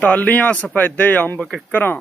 ਟਾਲੀਆਂ ਸਫੈਦੇ ਅੰਬ ਕਿਕਰਾਂ।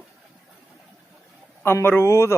ਅਮਰੂਦ,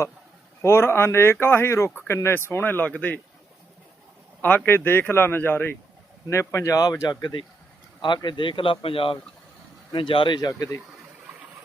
ਹੋਰ ਅਨੇਕਾਂ ਹੀ ਰੁੱਖ ਕਿੰਨੇ ਸੋਹਣੇ ਲੱਗਦੇ। ਆ ਕੇ ਦੇਖ ਲੈ ਨਜ਼ਾਰੇ, ਨੇ ਪੰਜਾਬ ਜੱਗ ਦੇ ਆ ਕੇ ਦੇਖ ਲੈ ਪੰਜਾਬ, ਨਜ਼ਾਰੇ ਜੱਗ ਦੇ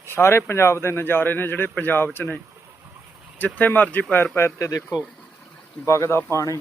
ਸਾਰੇ ਪੰਜਾਬ ਦੇ ਨਜ਼ਾਰੇ ਨੇ ਜਿਹੜੇ ਪੰਜਾਬ 'ਚ ਨੇ। ਜਿੱਥੇ ਮਰਜ਼ੀ ਪੈਰ ਪੈਰ ਤੇ ਦੇਖੋ, ਵਗਦਾ ਪਾਣੀ,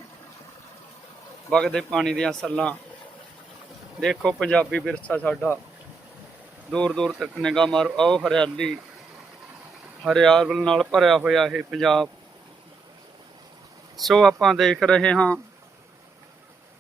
ਵਗਦੇ ਪਾਣੀ ਦੀਆਂ ਸੱਲਾਂ। ਦੇਖੋ ਪੰਜਾਬੀ ਵਿਰਸਾ ਸਾਡਾ। ਦੂਰ ਦੂਰ ਤੱਕ ਨਿਗਾਹ ਮਾਰੋ। ਆਓ ਹਰਿਆਲੀ। ਹਰਿਆਵਲ ਨਾਲ ਭਰਿਆ ਹੋਇਆ ਇਹ ਪੰਜਾਬ। ਸੋ ਆਪਾਂ ਦੇਖ ਰਹੇ ਹਾਂ,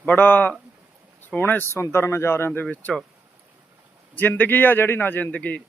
ਬੜਾ ਸੋਹਣੇ ਸੁੰਦਰ ਨਜ਼ਾਰਿਆਂ ਦੇ ਵਿੱਚ ਜ਼ਿੰਦਗੀ ਆ ਜਿਹੜੀ ਨਾ ਜ਼ਿੰਦਗੀ।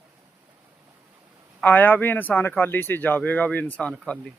ਆਇਆ ਵੀ ਇਨਸਾਨ ਖਾਲੀ ਸੀ, ਜਾਵੇਗਾ ਵੀ ਇਨਸਾਨ ਖਾਲੀ।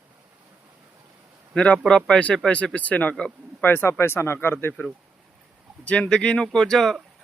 ਮੇਰਾ ਪੂਰਾ ਪੈਸੇ ਪੈਸੇ ਪਿੱਛੇ ਨਾ ਕ- ਪੈਸਾ ਪੈਸਾ ਨਾ ਕਰਦੇ ਫਿਰੋ। ਜ਼ਿੰਦਗੀ ਨੂੰ ਕੁਝ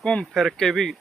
ਘੁੰਮ ਫਿਰ ਕੇ ਵੀ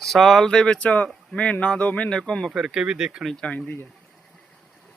ਸਾਲ ਦੇ ਵਿੱਚ ਮਹੀਨਾ ਦੋ ਮਹੀਨੇ ਘੁੰਮ ਫਿਰ ਕੇ ਵੀ ਦੇਖਣੀ ਚਾਹੀਦੀ ਹੈ।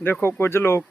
ਦੇਖੋ, ਕੁਝ ਲੋਕ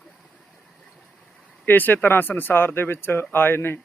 ਇਸੇ ਤਰ੍ਹਾਂ ਸੰਸਾਰ ਦੇ ਵਿੱਚ ਆਏ ਨੇ,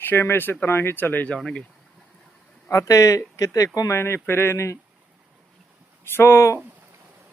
ਛੇਵੇਂ ਇਸੇ ਤਰ੍ਹਾਂ ਹੀ ਚਲੇ ਜਾਣਗੇ ਅਤੇ ਕਿਤੇ ਘੁੰਮੇ ਨਹੀਂ, ਫਿਰੇ ਨਹੀਂ। ਸੋ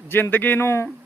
ਜ਼ਿੰਦਗੀ ਨੂੰ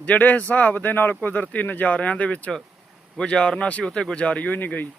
ਜਿਹੜੇ ਹਿਸਾਬ ਦੇ ਨਾਲ ਕੁਦਰਤੀ ਨਜ਼ਾਰਿਆਂ ਦੇ ਵਿੱਚ ਗੁਜ਼ਾਰਨਾ ਸੀ ਉਤੇ ਗੁਜ਼ਾਰੀ ਹੋਈ ਨਹੀਂ ਗਈ।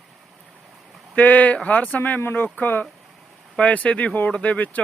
ਤੇ ਹਰ ਸਮੇਂ ਮਨੁੱਖ ਪੈਸੇ ਦੀ ਹੋੜ ਦੇ ਵਿੱਚ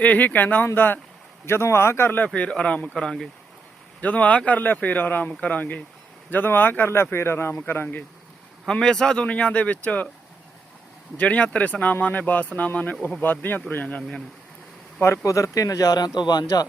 ਇਹੀ ਕਹਿੰਦਾ ਹੁੰਦਾ, ਜਦੋਂ ਆਹ ਕਰ ਲਿਆ ਫੇਰ ਆਰਾਮ ਕਰਾਂਗੇ। ਜਦੋਂ ਆਹ ਕਰ ਲਿਆ ਫੇਰ ਆਰਾਮ ਕਰਾਂਗੇ। ਜਦੋਂ ਆਹ ਕਰ ਲਿਆ ਫੇਰ ਆਰਾਮ ਕਰਾਂਗੇ। ਹਮੇਸ਼ਾ ਦੁਨੀਆ ਦੇ ਵਿੱਚ ਜਿਹੜੀਆਂ ਤ੍ਰਿਸ਼ਨਾਵਾਂ ਨੇ, ਬਾਸਨਾਵਾਂ ਨੇ, ਉਹ ਵੱਧਦੀਆਂ ਤੁਰੀਆਂ ਜਾਂਦੀਆਂ ਨੇ। ਪਰ ਕੁਦਰਤੀ ਨਜ਼ਾਰਿਆਂ ਤੋਂ ਵਾਂਝਾ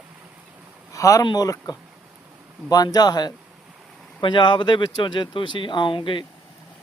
ਹਰ ਮੁਲਕ ਵਾਂਝਾ ਹੈ। ਪੰਜਾਬ ਦੇ ਵਿੱਚੋਂ ਜੇ ਤੁਸੀਂ ਆਓਗੇ,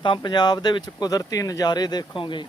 ਤਾਂ ਪੰਜਾਬ ਦੇ ਵਿੱਚ ਕੁਦਰਤੀ ਨਜ਼ਾਰੇ ਦੇਖੋਗੇ।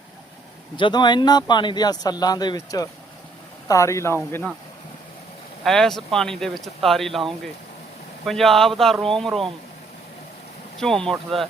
ਜਦੋਂ ਇੰਨਾ ਪਾਣੀ ਦੀਆਂ ਸੱਲਾਂ ਦੇ ਵਿੱਚ ਤਾਰੀ ਲਾਓਗੇ ਨਾ, ਐਸ ਪਾਣੀ ਦੇ ਵਿੱਚ ਤਾਰੀ ਲਾਉਂਗੇ। ਪੰਜਾਬ ਦਾ ਰੋਮ ਰੋਮ ਝੂਮ ਉੱਠਦਾ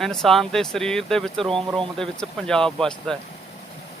ਇਨਸਾਨ ਦੇ ਸਰੀਰ ਦੇ ਵਿੱਚ ਰੋਮ ਰੋਮ ਦੇ ਵਿੱਚ ਪੰਜਾਬ ਵਸਦਾ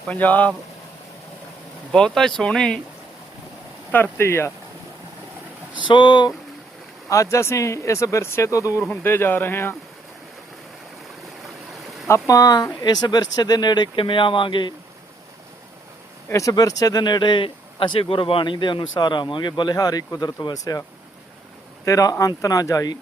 ਪੰਜਾਬ ਬਹੁਤਾ ਹੀ ਸੋਹਣੀ ਧਰਤੀ ਆ। ਸੋ ਅੱਜ ਅਸੀਂ ਇਸ ਵਿਰਸੇ ਤੋਂ ਦੂਰ ਹੁੰਦੇ ਜਾ ਰਹੇ ਹਾਂ। ਆਪਾਂ ਇਸ ਵਿਰਸੇ ਦੇ ਨੇੜੇ ਕਿਵੇਂ ਆਵਾਂਗੇ? ਇਸ ਵਿਰਸੇ ਦੇ ਨੇੜੇ ਅਸੀਂ ਗੁਰਬਾਣੀ ਦੇ ਅਨੁਸਾਰ ਆਵਾਂਗੇ, ਬਲਿਹਾਰੀ ਕੁਦਰਤ ਵਸਿਆ, ਤੇਰਾ ਅੰਤ ਨਾ ਜਾਈ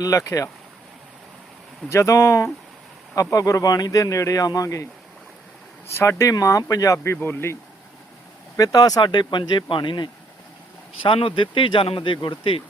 ਲਖਿਆ। ਜਦੋਂ ਆਪਾਂ ਗੁਰਬਾਣੀ ਦੇ ਨੇੜੇ ਆਵਾਂਗੇ, ਸਾਡੀ ਮਾਂ ਪੰਜਾਬੀ ਬੋਲੀ, ਪਿਤਾ ਸਾਡੇ ਪੰਜੇ ਪਾਣੀ ਨੇ, ਸਾਨੂੰ ਦਿੱਤੀ ਜਨਮ ਦੀ ਗੁੜਤੀ,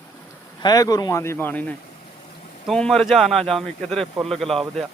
ਹੈ ਗੁਰੂਆਂ ਦੀ ਬਾਣੀ ਨੇ। ਤੂੰ ਮਰਝਾ ਨਾ ਜਾਵੀਂ ਕਿਧਰੇ ਫੁੱਲ ਗੁਲਾਬ ਦਿਆ,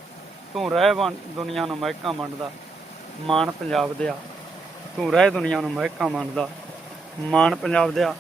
ਤੂੰ ਰਹਿ ਵੰ- ਦੁਨੀਆ ਨੂੰ ਮਹਿਕਾਂ ਵੰਡਦਾ, ਮਾਣ ਪੰਜਾਬ ਦਿਆ। ਤੂੰ ਰਹਿ ਦੁਨੀਆ ਨੂੰ ਮਹਿਕਾ ਮੰਨਦਾ। ਮਾਣ ਪੰਜਾਬ ਦਾ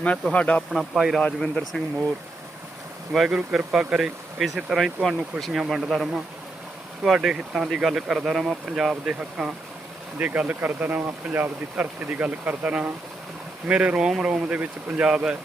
ਮੈਂ ਤੁਹਾਡਾ ਆਪਣਾ ਭਾਈ ਰਾਜਵਿੰਦਰ ਸਿੰਘ ਮੋਰ। ਵਾਹਿਗੁਰੂ ਕਿਰਪਾ ਕਰੇ, ਇਸੇ ਤਰ੍ਹਾਂ ਹੀ ਤੁਹਾਨੂੰ ਖੁਸ਼ੀਆਂ ਵੰਡਦਾ ਰਵਾਂ। ਤੁਹਾਡੇ ਹਿੱਤਾਂ ਦੀ ਗੱਲ ਕਰਦਾ ਰਵਾਂ, ਪੰਜਾਬ ਦੇ ਹੱਕਾਂ ਦੀ ਗੱਲ ਕਰਦਾ ਰਵਾਂ, ਪੰਜਾਬ ਦੀ ਧਰਤੀ ਦੀ ਗੱਲ ਕਰਦਾ ਰਵਾਂ। ਮੇਰੇ ਰੋਮ ਰੋਮ ਦੇ ਵਿੱਚ ਪੰਜਾਬ ਹੈ।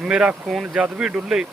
ਮੇਰਾ ਖੂਨ ਜਦ ਵੀ ਡੁੱਲੇ,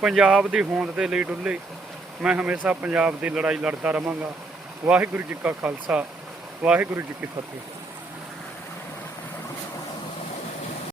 ਪੰਜਾਬ ਦੀ ਹੋਂਦ ਦੇ ਲਈ ਡੁੱਲੇ, ਮੈਂ ਹਮੇਸ਼ਾ ਪੰਜਾਬ ਦੀ ਲੜਾਈ ਲੜਦਾ ਰਵਾਂਗਾ। ਵਾਹਿਗੁਰੂ ਜੀ ਕਾ ਖਾਲਸਾ। ਵਾਹਿਗੁਰੂ ਜੀ ਕੀ ਫਤਿਹ।